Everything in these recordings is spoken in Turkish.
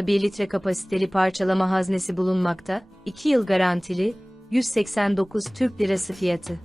1,1 litre kapasiteli parçalama haznesi bulunmakta, 2 yıl garantili, 189 Türk Lirası fiyatı.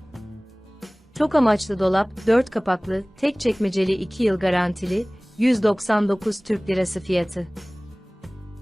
Çok amaçlı dolap, 4 kapaklı, tek çekmeceli 2 yıl garantili, 199 Türk Lirası fiyatı.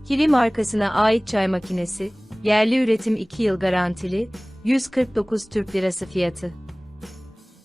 Kivi markasına ait çay makinesi, yerli üretim 2 yıl garantili, 149 Türk Lirası fiyatı.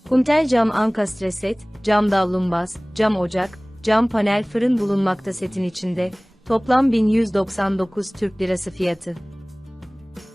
Kuntel cam ankastre set, cam davlumbaz, cam ocak, cam panel fırın bulunmakta setin içinde, toplam 1199 Türk Lirası fiyatı.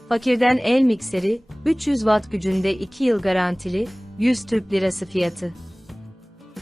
Fakirden el mikseri, 300 watt gücünde 2 yıl garantili, 100 Türk Lirası fiyatı.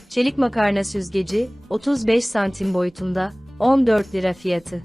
Çelik makarna süzgeci, 35 santim boyutunda, 14 lira fiyatı.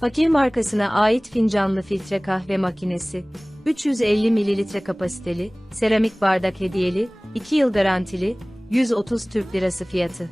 Fakir markasına ait fincanlı filtre kahve makinesi, 350 mililitre kapasiteli, seramik bardak hediyeli, 2 yıl garantili, 130 Türk Lirası fiyatı.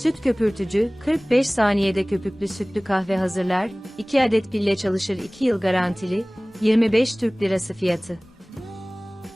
Süt köpürtücü, 45 saniyede köpüklü sütlü kahve hazırlar, 2 adet pille çalışır 2 yıl garantili, 25 Türk Lirası fiyatı.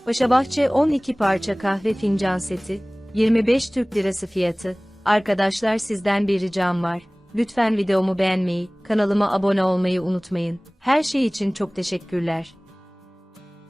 Paşabahçe 12 parça kahve fincan seti, 25 Türk Lirası fiyatı. Arkadaşlar sizden bir ricam var. Lütfen videomu beğenmeyi, kanalıma abone olmayı unutmayın. Her şey için çok teşekkürler.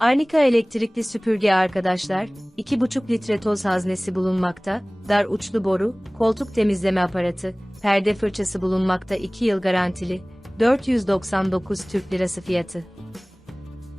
Arnika elektrikli süpürge arkadaşlar, 2,5 litre toz haznesi bulunmakta, dar uçlu boru, koltuk temizleme aparatı, perde fırçası bulunmakta 2 yıl garantili, 499 Türk Lirası fiyatı.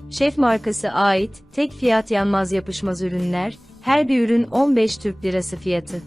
Şef markası ait, tek fiyat yanmaz yapışmaz ürünler, her bir ürün 15 Türk Lirası fiyatı.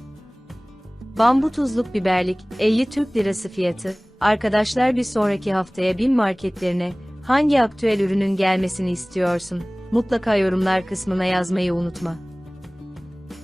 Bambu tuzluk biberlik, 50 Türk Lirası fiyatı. Arkadaşlar bir sonraki haftaya bin marketlerine, hangi aktüel ürünün gelmesini istiyorsun? Mutlaka yorumlar kısmına yazmayı unutma.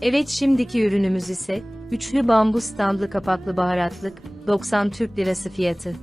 Evet şimdiki ürünümüz ise, üçlü bambu standlı kapaklı baharatlık, 90 Türk Lirası fiyatı.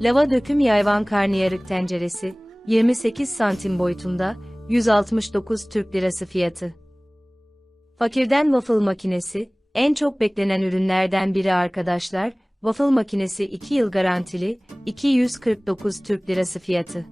Lava döküm yayvan karnıyarık tenceresi, 28 santim boyutunda, 169 Türk Lirası fiyatı. Fakirden waffle makinesi, en çok beklenen ürünlerden biri arkadaşlar, waffle makinesi 2 yıl garantili, 249 Türk Lirası fiyatı.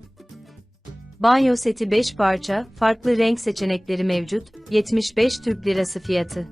Banyo seti 5 parça, farklı renk seçenekleri mevcut, 75 Türk Lirası fiyatı.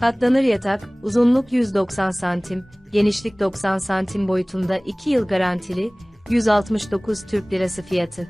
Katlanır yatak, uzunluk 190 santim, genişlik 90 santim boyutunda 2 yıl garantili, 169 Türk Lirası fiyatı.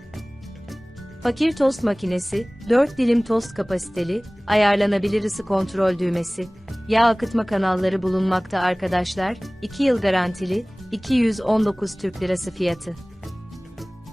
Fakir tost makinesi, 4 dilim tost kapasiteli, ayarlanabilir ısı kontrol düğmesi, yağ akıtma kanalları bulunmakta arkadaşlar, 2 yıl garantili, 219 Türk Lirası fiyatı.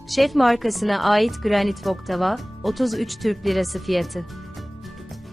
Şef markasına ait granit wok tava, 33 Türk Lirası fiyatı.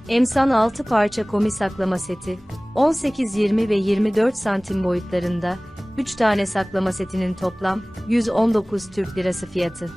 Emsan 6 parça komi saklama seti, 18, 20 ve 24 santim boyutlarında, 3 tane saklama setinin toplam, 119 Türk Lirası fiyatı.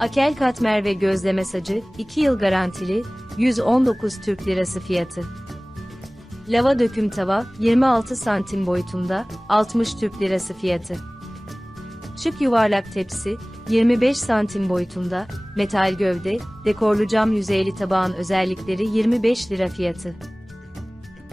Akel katmer ve gözleme sacı, 2 yıl garantili, 119 Türk Lirası fiyatı. Lava döküm tava, 26 santim boyutunda, 60 Türk Lirası fiyatı. Şık yuvarlak tepsi, 25 santim boyutunda, metal gövde, dekorlu cam yüzeyli tabağın özellikleri 25 lira fiyatı.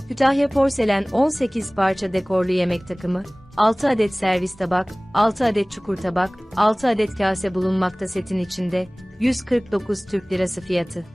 Kütahya porselen 18 parça dekorlu yemek takımı, 6 adet servis tabak, 6 adet çukur tabak, 6 adet kase bulunmakta setin içinde, 149 Türk Lirası fiyatı.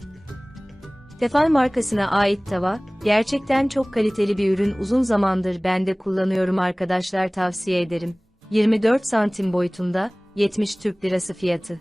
Tefal markasına ait tava, gerçekten çok kaliteli bir ürün uzun zamandır ben de kullanıyorum arkadaşlar tavsiye ederim. 24 santim boyutunda, 70 Türk Lirası fiyatı.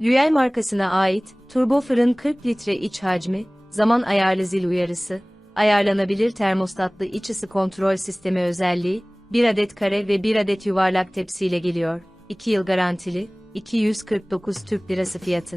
Lüel markasına ait, turbo fırın 40 litre iç hacmi, zaman ayarlı zil uyarısı, ayarlanabilir termostatlı iç ısı kontrol sistemi özelliği, 1 adet kare ve 1 adet yuvarlak tepsiyle geliyor. 2 yıl garantili, 249 Türk Lirası fiyatı.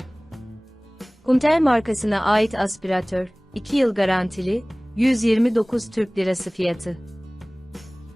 Kuntel markasına ait aspiratör, 2 yıl garantili, 129 Türk Lirası fiyatı.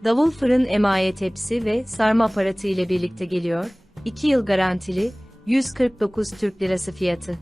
Davul fırın emaye tepsi ve sarma aparatı ile birlikte geliyor, 2 yıl garantili, 149 Türk Lirası fiyatı.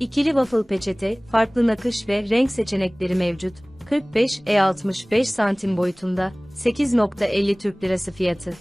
İkili waffle peçete, farklı nakış ve renk seçenekleri mevcut, 45 e 65 santim boyutunda, 8.50 Türk Lirası fiyatı.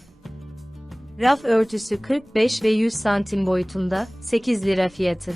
Raf örtüsü 45 ve 100 santim boyutunda, 8 lira fiyatı.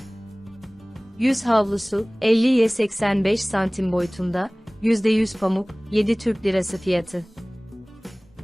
Yüz havlusu, 50'ye 85 santim boyutunda, %100 pamuk, 7 Türk Lirası fiyatı.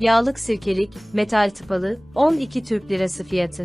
Yağlık sirkelik, metal tıpalı, 12 Türk Lirası fiyatı.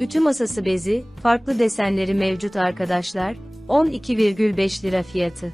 Ütü masası bezi, farklı desenleri mevcut arkadaşlar, 12,5 lira fiyatı.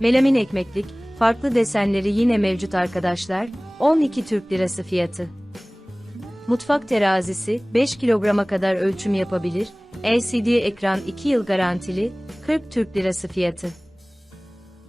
Melamin ekmeklik, farklı desenleri yine mevcut arkadaşlar, 12 Türk Lirası fiyatı. Mutfak terazisi, 5 kilograma kadar ölçüm yapabilir, LCD ekran 2 yıl garantili, 40 Türk Lirası fiyatı.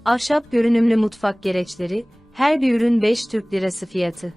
Ahşap görünümlü mutfak gereçleri, her bir ürün 5 Türk Lirası fiyatı.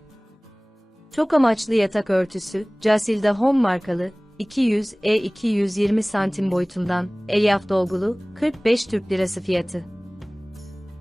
Çok amaçlı yatak örtüsü, Casilda Home markalı, 200 e 220 santim boyutundan, elyaf dolgulu, 45 Türk Lirası fiyatı.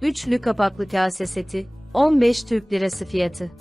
Üçlü kapaklı kase seti, 15 Türk Lirası fiyatı.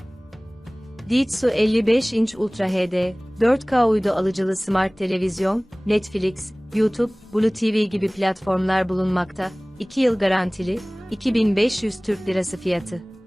Diitsu 55 inç Ultra HD, 4K uydu alıcılı smart televizyon, Netflix, YouTube, Blue TV gibi platformlar bulunmakta, 2 yıl garantili, 2500 Türk Lirası fiyatı.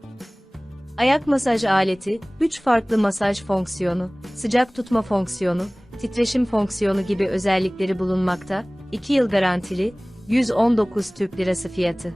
Ayak masaj aleti, 3 farklı masaj fonksiyonu, sıcak tutma fonksiyonu, titreşim fonksiyonu gibi özellikleri bulunmakta, 2 yıl garantili, 119 Türk Lirası fiyatı.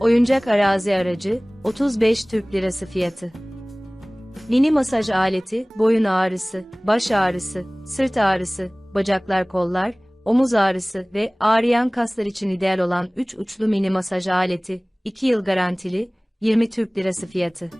Oyuncak arazi aracı, 35 Türk Lirası fiyatı. Mini masaj aleti, boyun ağrısı, baş ağrısı, sırt ağrısı, bacaklar kollar, omuz ağrısı ve ağrıyan kaslar için ideal olan 3 uçlu mini masaj aleti, 2 yıl garantili, 20 Türk Lirası fiyatı.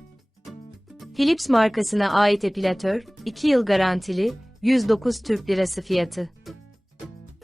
Philips markasına ait epilatör, 2 yıl garantili, 109 Türk Lirası fiyatı.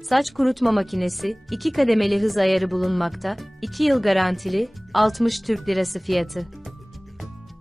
Saç kurutma makinesi, 2 kademeli hız ayarı bulunmakta, 2 yıl garantili, 60 Türk Lirası fiyatı.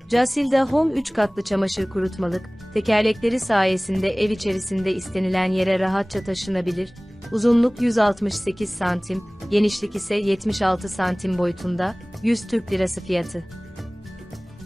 Casilda Home 3 katlı çamaşır kurutmalık, tekerlekleri sayesinde ev içerisinde istenilen yere rahatça taşınabilir, uzunluk 168 santim, genişlik ise 76 santim boyutunda, 100 Türk Lirası fiyatı.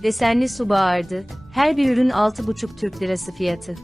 Desenli su bağırdı, her bir ürün 6,5 Türk Lirası fiyatı.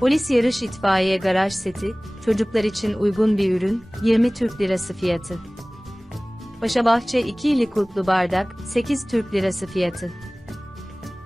Polis yarış itfaiye garaj seti, çocuklar için uygun bir ürün, 20 Türk Lirası fiyatı. Paşabahçe 2 ili kulplu bardak, 8 Türk Lirası fiyatı.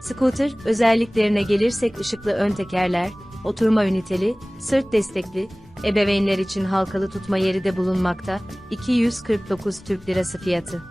Scooter, özelliklerine gelirsek ışıklı ön tekerler, oturma üniteli, sırt destekli, ebeveynler için halkalı tutma yeri de bulunmakta, 249 Türk Lirası fiyatı.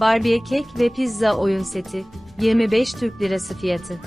Barbie kek ve pizza oyun seti, 25 Türk Lirası fiyatı.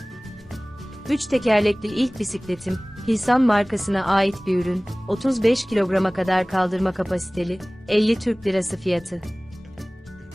3 tekerlekli ilk bisikletim, Hilsan markasına ait bir ürün, 35 kilograma kadar kaldırma kapasiteli, 50 Türk Lirası fiyatı.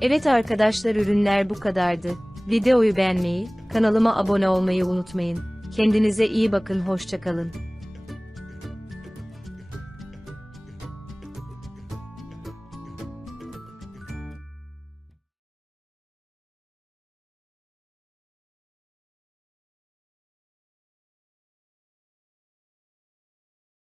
Evet arkadaşlar ürünler bu kadardı. Videoyu beğenmeyi, kanalıma abone olmayı unutmayın. Kendinize iyi bakın hoşçakalın.